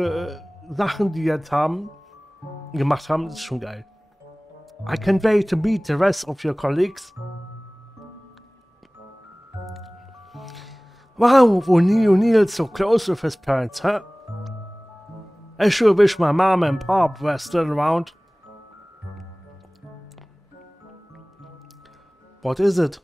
äh, Sachen, die jetzt haben, gemacht haben, ist schon geil. I can't wait to meet the rest of your colleagues. Wow, were Neil O'Neill so close with his parents, huh? I sure wish my mom and pop were still around. What is it?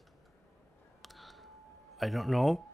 I don't know.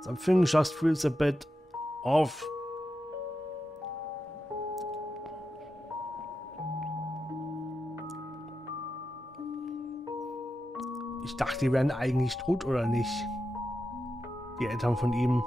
Something just feels a bit off. Ich dachte, die wären eigentlich tot oder nicht? Die Eltern von ihm.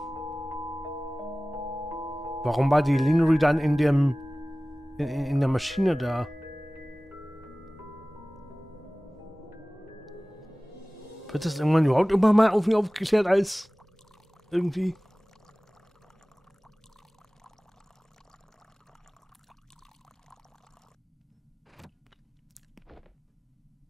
Warum war die Linery dann in dem in, in der Maschine da? Wird das irgendwann überhaupt immer mal auf mich aufgeklärt als irgendwie?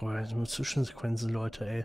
Jetzt nur Zwischensequenzen, Leute, ey.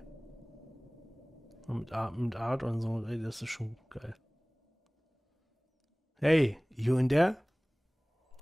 Mit Art, mit Art und so, ey, das ist schon geil. Hey, you in there?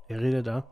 Wer redet da?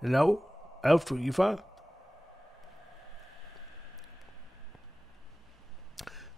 Hello? Elf to Eva?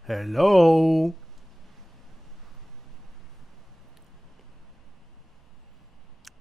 Hello?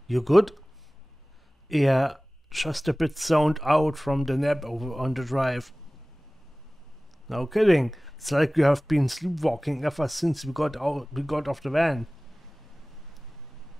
You good? Yeah, just a bit zoned out from the nap over on the drive. No kidding. It's like you have been sleepwalking ever since we got out we got off the van.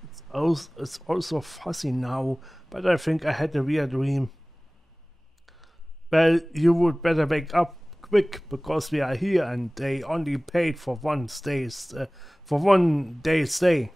It's also, it's also fuzzy now, but I think I had a weird dream. Well, you would better wake up quick because we are here and they only paid for one stay uh, for one day stay.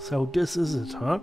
So this is it, huh?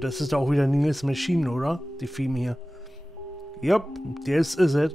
Das ist auch wieder Nils Machine, oder? Die Theme hier. Yup, this is it.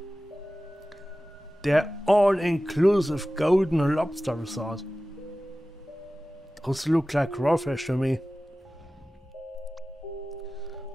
Der all-inclusive Golden Lobster Resort. Those look like raw fish to me.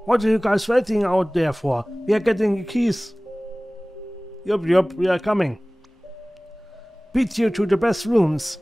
What are you guys waiting out there for? We are getting the keys. Yup, yup, we are coming. Beat you to the best rooms.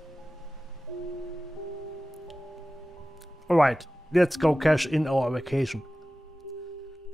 Alright, let's go cash in our vacation.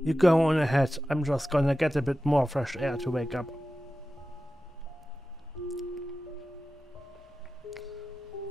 You go on ahead, I'm just gonna get a bit more fresh air to wake up.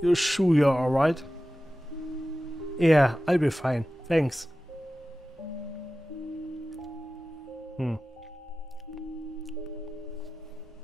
You sure you're alright? Yeah, I'll be fine, thanks. Hm.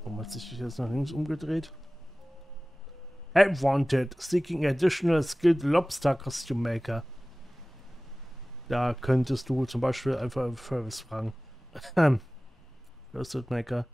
Warum hat sich jetzt nach links umgedreht? I wanted, seeking additional skilled lobster costume maker. Da könntest du zum Beispiel einfach Service fragen. Roasted Maker.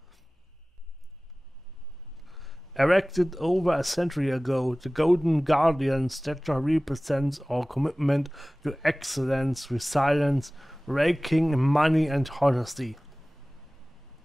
Erected over a century ago, the Golden Guardian statue represents our commitment to excellence, resilience, raking money and honesty.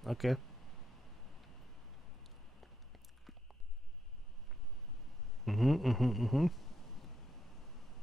Okay. Mhm, mhm, mhm.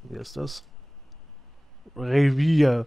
Wie ist das? Revier.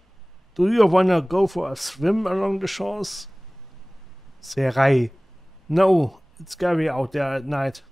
Do you wanna go for a swim along the shores? Serei. No, it's scary out there at night.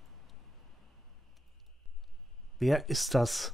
Wer ist das?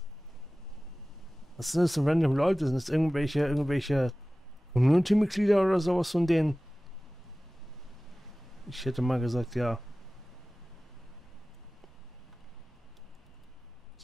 Was sind das für random Leute? Sind das irgendwelche, irgendwelche Community-Mitglieder oder sowas von denen? Ich hätte mal gesagt, ja.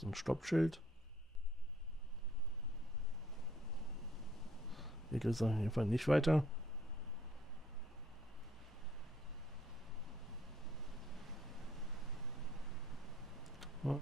Ein Stoppschild. Hier geht es auf jeden Fall nicht weiter.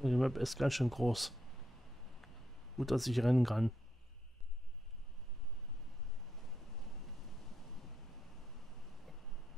die Map ist ganz schön groß. Gut, dass ich rennen kann.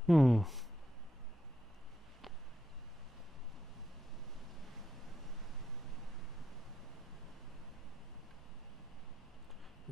Hm.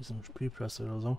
ist Spielplatz oder so.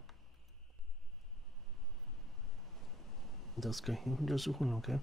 Das kann ich untersuchen, okay?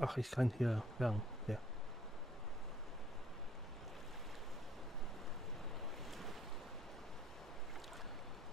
Ach, ich kann hier lang, ja.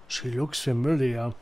Schilux für Müll, ja.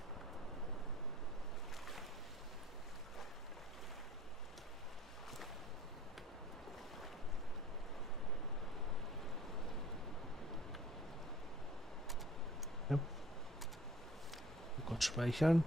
Speichern.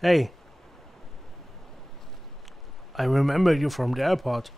Hey. I remember you from the airport.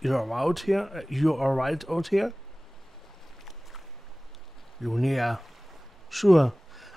You're out here? Uh, you right out here? Lunia. Sure.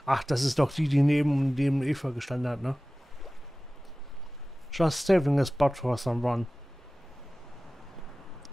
Ach, das ist doch die, die neben, neben Eva gestanden hat, ne? Just saving a spot for someone.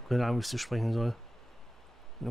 Keine Ahnung, wie ich sie sprechen soll.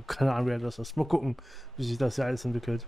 Keine Ahnung, wer das ist. Mal gucken, wie sich das hier alles entwickelt.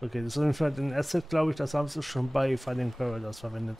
Okay, das ist Fall ein Asset, glaube ich, das haben sie schon bei Finding Paradise verwendet.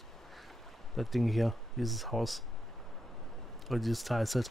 Das Ding hier, dieses Haus. Oder dieses Teilset.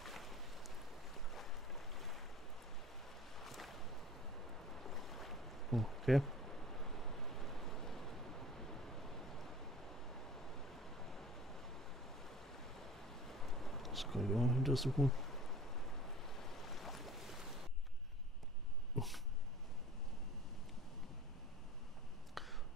Hm, okay. Kann ich auch untersuchen.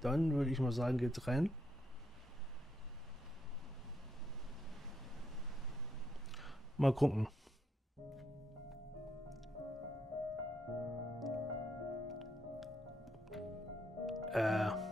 Dann würde ich mal sagen, geht rein. Mal gucken. Äh.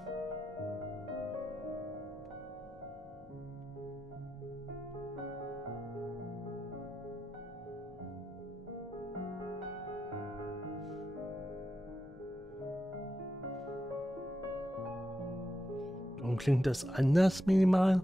Klingt das anders minimal?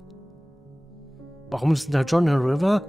Warum ist denn da John River?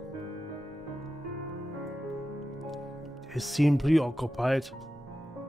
Der ist ziemlich preoccupied.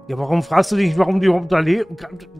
Ja, warum fragst du dich, warum die überhaupt da leben?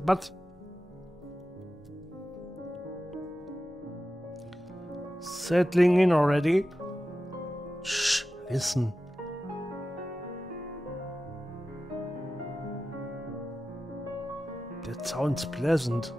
Was? Settling in already? Shh, listen. That sounds pleasant.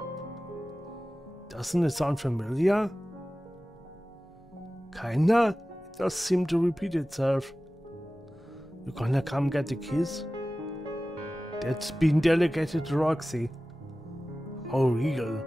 Doesn't it sound familiar? Kinda? It does seem to repeat itself. You gonna come get the keys? That's been delegated to Roxy. Oh, real.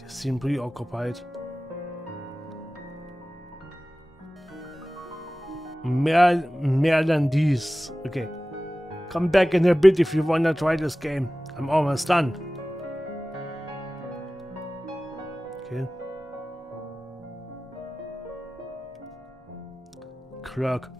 They seem preoccupied. Mehr, mehr than these. Okay. Come back in a bit if you wanna try this game. I'm almost done. Okay. Clerk.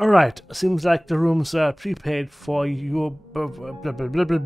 Alright, seems like the rooms are prepaid for you. Blah, blah, blah, blah, blah.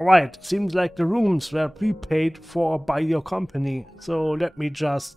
Alright, seems like the rooms were prepaid for by your company. So let me just.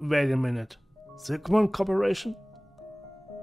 Wait a minute. Sigmund Corporation?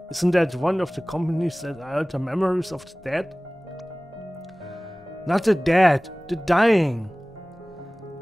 Isn't that one of the companies that alter memories of the dead? Not the dead, the dying.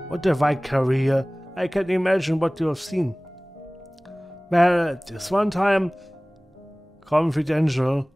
What a wide career. I can imagine what you have seen. Well, this one time, confidential.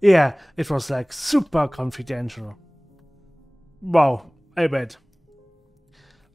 Yeah, it was like super confidential. Wow, I bet.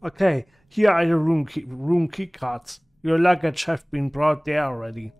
Okay, here are your room key, room key cards. Your luggage have been brought there already.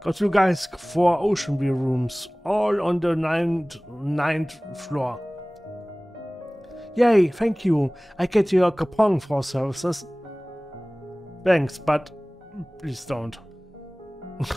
Got you guys four ocean view rooms, all on the ninth, ninth floor. Yay, thank you. I get you a coupon for services. Thanks, but Please don't.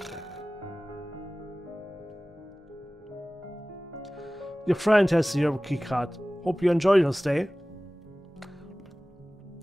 your friend has your keycard. Hope you enjoy your stay.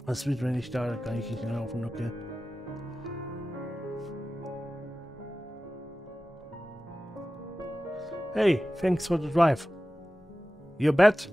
Was wird, wenn ich da, da kann ich nicht laufen, okay. Hey, thanks for the drive. You bet.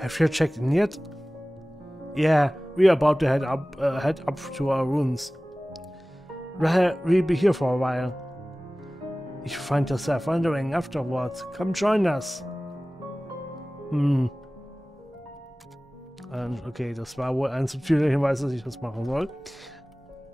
Have you checked in yet? Yeah, we're about to head up, uh, head up to our rooms. We'll be here for a while. If you find yourself wondering afterwards, come join us. Hm. Ähm, okay, das war wohl ein subtiler Hinweis, dass ich das machen soll.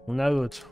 Na gut.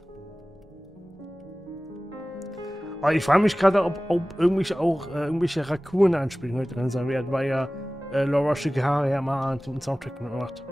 Aber ich frage mich gerade, ob, ob irgendwelche auch äh, irgendwelche Raccoon-Anspielungen drin sein werden, weil ja äh, Laura Shikihara ja mal den Soundtrack gemacht.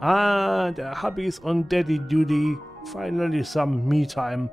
Ah, der Hubbies on Daddy Duty. Finally some me time.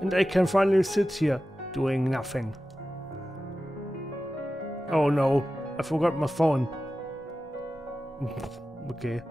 And I can finally sit here doing nothing. Oh no, I forgot my phone. okay.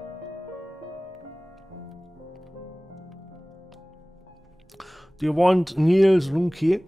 Do you want Neil's room key?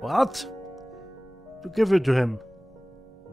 What? To give it to him.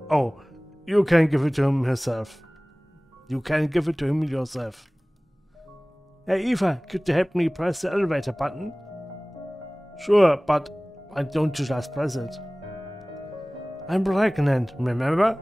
Oh, you can give it to him yourself. You can give it to him yourself. Hey Eva, could you help me press the elevator button? Sure, but why don't just press it? I'm pregnant, remember?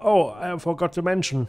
Oh, I forgot to mention.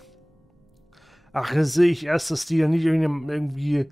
Ach, jetzt sehe ich erst, dass die ja nicht irgendwie,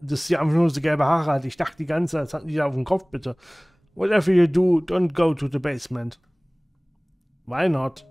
dass die einfach nur so gelbe Haare hat. Ich dachte die ganze Zeit, das hatten die da auf dem Kopf, bitte. Whatever you do, don't go to the basement. Why not?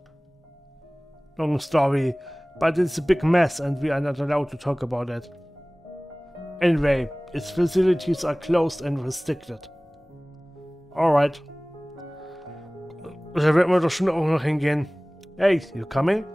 Long story, but it's a big mess and we are not allowed to talk about it. Anyway, its facilities are closed and restricted. Alright. Da werden wir doch schon auch noch hingehen. Hey, you coming?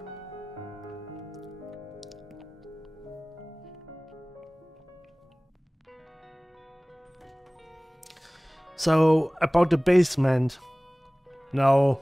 So, about the basement. No.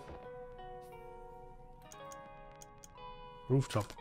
Rooftop.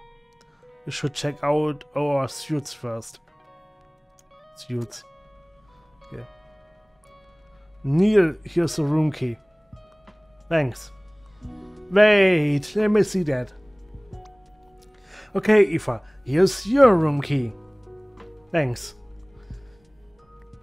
We should check out our suits first. Suits. Okay. Neil, here's the room key. Thanks. Wait, let me see that. Okay, Eva, here's your room key. Thanks.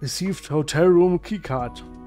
Received hotel room keycard. Kurze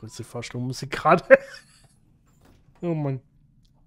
Vorstellung Musik gerade. oh Mann.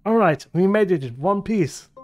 Alright, we made it in one piece.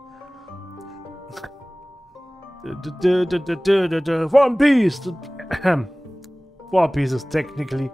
One piece! Four pieces, technically.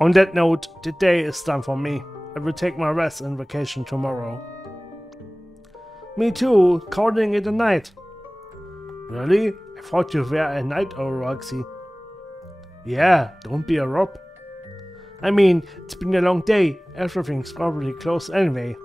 On that note, the day is done for me. I will take my rest and vacation tomorrow. Me too, calling it a night. Really? I thought you were a night owl, Roxy. Yeah, don't be a rob. I mean, it's been a long day. Everything's probably closed anyway.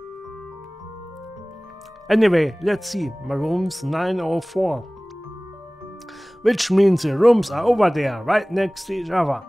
Anyway, let's see. My room's 904. Which means the rooms are over there, right next to each other.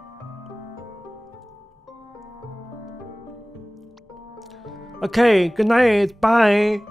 Okay, good night. Bye.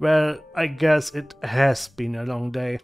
Well, I guess it has been a long day.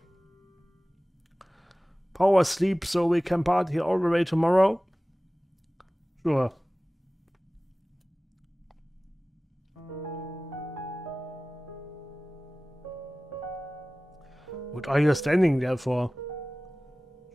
Power sleep so we can party all the way tomorrow? Sure. What are you standing there for?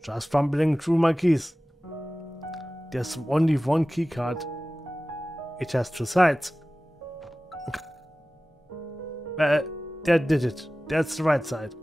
Just fumbling through my keys. There's only one keycard. It has two sides. Uh, that did it. That's the right side.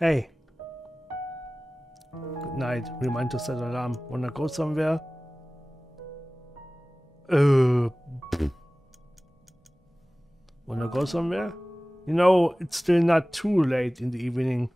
Hey. Good night. Remind to set alarm. Wanna go somewhere? Uh. Wanna go somewhere? You know, it's still not too late in the evening.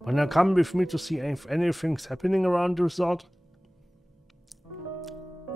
Wanna come with me to see if anything's happening around the resort?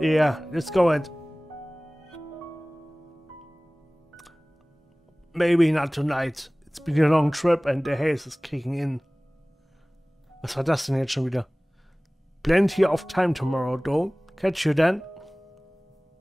Yeah, let's go and... Maybe not tonight. It's been a long trip and the haze is kicking in. Was war das denn jetzt schon wieder? Plenty of time tomorrow, though. Catch you then.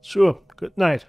Sure, good night.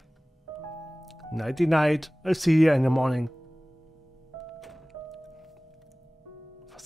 Nighty night. I'll see you in the morning.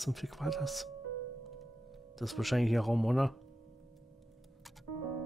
zum Fick war das? Das ist wahrscheinlich hier Raum, oder?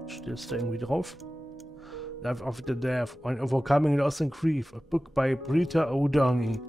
Stehst du irgendwie drauf? Life After Death, When Overcoming Lost and Grief, a book by Brita O'Downey.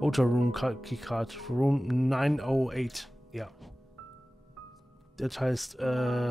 Outer Room Keycard, Room 908. Ja. Das heißt, äh...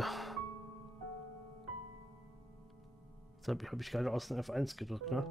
Jetzt habe ich, hab ich gerade aus dem F1 gedrückt, ne?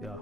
Ja.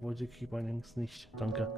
Wollte Keep allerdings nicht. Danke.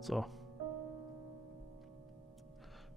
So.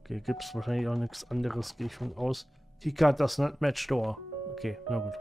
Okay, gibt es wahrscheinlich auch nichts anderes, gehe ich von aus. Die card does not match door. Okay, na gut.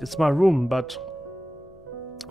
It's my room, but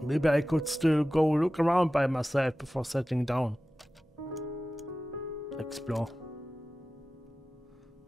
maybe I could still go look around by myself before settling down. Explore.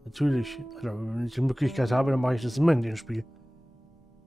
Natürlich, also, wenn ich die Möglichkeit habe, dann mache ich das immer in dem Spiel.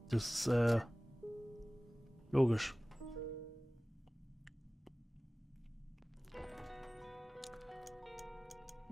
Das ist äh, logisch.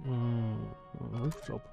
Hm, ich glaube.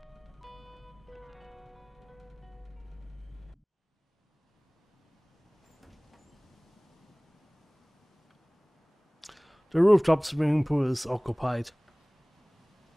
The rooftop swimming pool is occupied.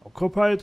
Occupied?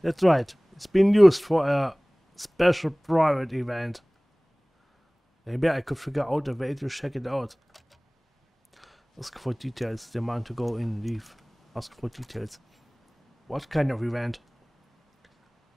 That's right. It's been used for a special private event. Maybe I could figure out a way to check it out. Ask for details. Demand to go in. Leave. Ask for details. What kind of event?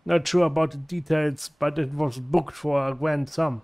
Not sure about the details, but it was booked for a grand sum.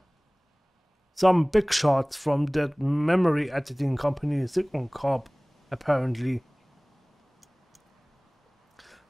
Some big shots from that memory editing company Sigmund Corp, apparently.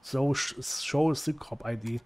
So sh show Sigcorp ID.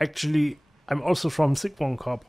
Actually, I'm also from Sigmund Corp.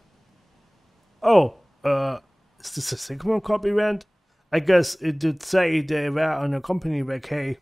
Oh, uh, is this a Sigmund Corp event? I guess it did say they were on a company vacay.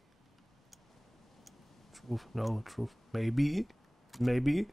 Truth, no, truth, maybe, maybe.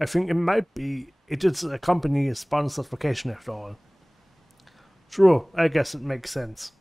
I think it might be, it is a company sponsored vacation after all. True, I guess it makes sense.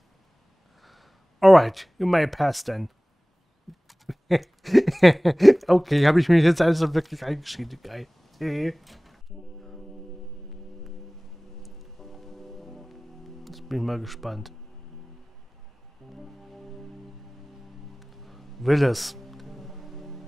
Alright, you may pass then. okay, habe ich mich jetzt also wirklich eingeschrieben, geil. Jetzt bin ich mal gespannt. Willis.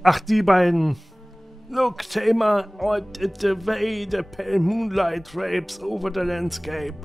Ach, die beiden. Look, Tamer, at the way the pale moonlight drapes over the landscape.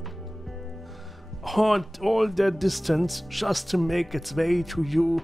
And all that distance just to make its way to you.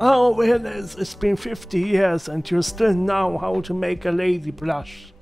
Oh, well, it's been 50 years and you still know how to make a lady blush.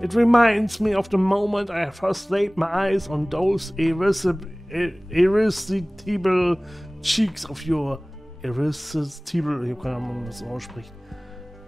It reminds me of the moment I first laid my eyes on those irresistible cheeks of your irresistible, kann man das ausspricht.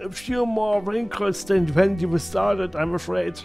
A few more wrinkles than when you started, I'm afraid.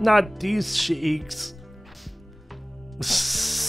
Not these cheeks.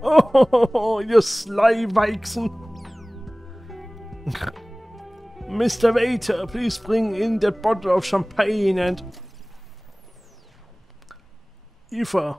Oh, you sly Weichsen. Mr. Waiter, please bring in that bottle of champagne and... Eva.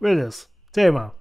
Willis, Thema.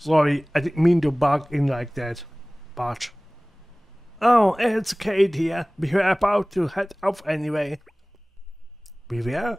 Sorry, I didn't mean to bark in like that. Barge. Oh, it's Kate here. We were about to head off anyway. We were?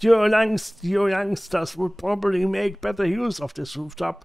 Your, youngst your youngsters would probably make better use of this rooftop.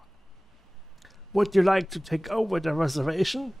Would you like to take over the reservation?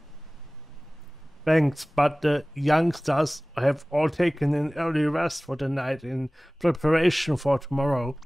Thanks, but the youngsters have all taken an early rest for the night in preparation for tomorrow.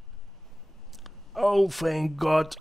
Oh, thank God.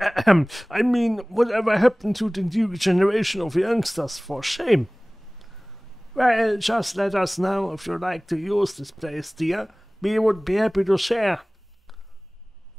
Ahem. I mean, whatever happened to the new generation of youngsters? For shame. Well, just let us know if you'd like to use this place, dear. We would be happy to share.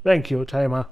Thank you, Timer.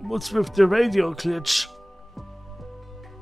What's with the radio glitch?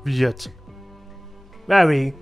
Weird. Very.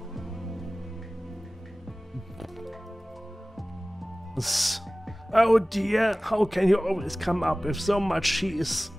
Oh dear, how can you always come up with so much cheese?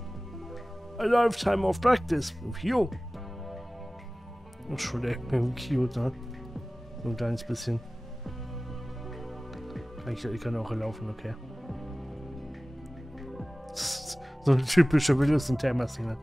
A lifetime of practice with you. Schon echt cute, ne? So ein kleines bisschen. Ich, ich kann auch laufen, okay. So eine typische Willis und Thema-Szene.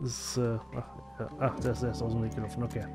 Das ist, äh, ach, ja, ach, der ist erst aus dem Weg gelaufen, okay.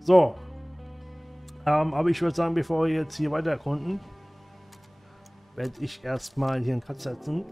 So. Ähm, aber ich würde sagen, bevor wir jetzt hier weiter erkunden, werde ich erstmal hier einen Cut setzen.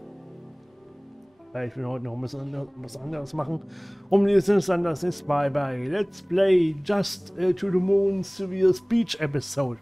Weil ich will heute noch ein bisschen was anderes machen. Um die sind dann das ist mal bei Let's Play Just uh, to the Moon Severe Speech Episode.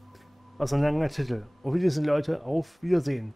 Was ein langer Titel. Auf Wiedersehen, Leute. Auf Wiedersehen.